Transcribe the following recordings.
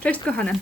Cześć kochane.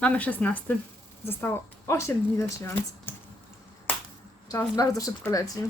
Mamy 16. Zostało 8 dni do świąt. Czas bardzo szybko leci.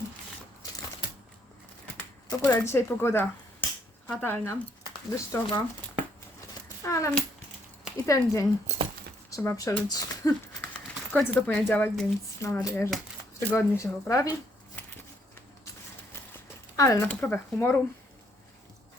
W ogóle dzisiaj pogoda fatalna, deszczowa. Ale i ten dzień trzeba przeżyć. W końcu to poniedziałek, więc mam nadzieję, że w tygodniu się poprawi. Ale na poprawę humoru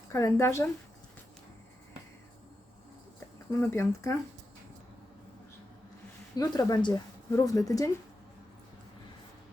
kalendarzem mamy piątkę. Jutro będzie równy tydzień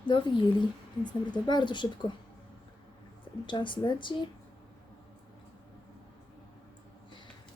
do Wigilii, więc naprawdę bardzo szybko ten czas leci.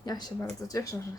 Ja się bardzo cieszę, że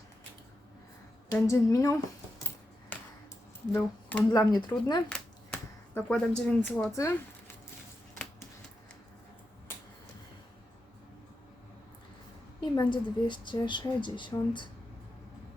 ten dzień minął. Był on dla mnie trudny. Dokładam 9 zł. I będzie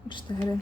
264.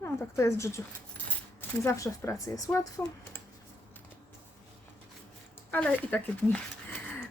No tak to jest w życiu. Nie zawsze w pracy jest łatwo. Ale i takie dni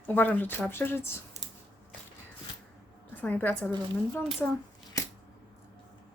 uważam, że trzeba przeżyć. Czasami praca bywa męcząca.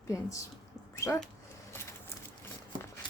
5. Dobrze.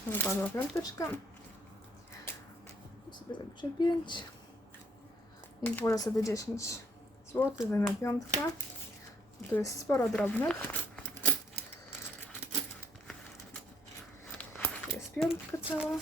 Wypadła piąteczka. Tu sobie zapiszę 5. I włożę sobie 10 zł, wejmę piątkę. Tu jest sporo drobnych. Tu jest piątka cała.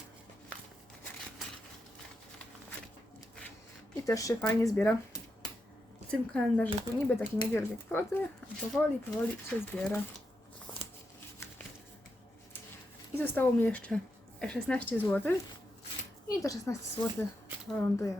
I też się fajnie zbiera w tym kalendarzyku. Niby takie niewielkie kwoty, a powoli, powoli się zbiera. I zostało mi jeszcze 16 zł. I te 16 zł ląduje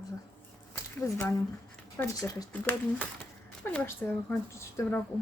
w wyzwaniu 26 tygodni, ponieważ chcę je ukończyć w tym roku.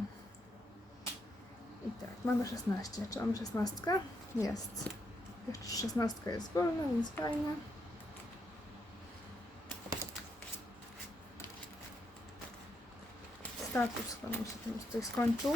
I tak, mamy 16. Czy mamy 16? Jest. Jeszcze 16 jest wolna, więc fajnie. Status chyba mi się tutaj skończył.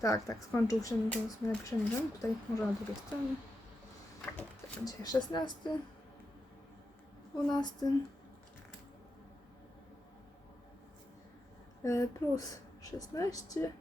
Tak, tak, skończył się, no to sobie napiszę, tutaj może na drugiej stronie. Będzie 16, 12, plus 16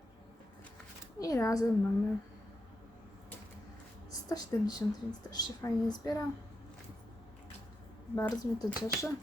i razem mamy 170, więc też się fajnie zbiera. Bardzo mnie to cieszy.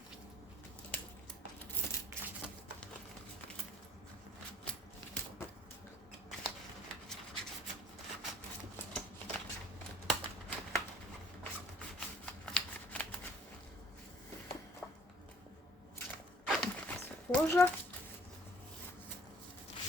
Włożę.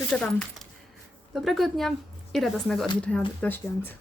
Życzę Wam dobrego dnia i radosnego odliczenia do, świąt.